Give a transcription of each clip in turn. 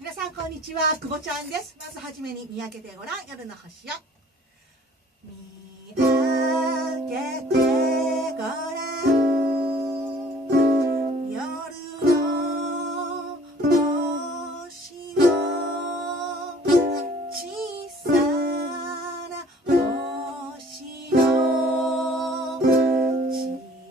皆さんこんにちは。久保ちゃんです。まずはじめに見上げてごらん夜の星よ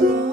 you.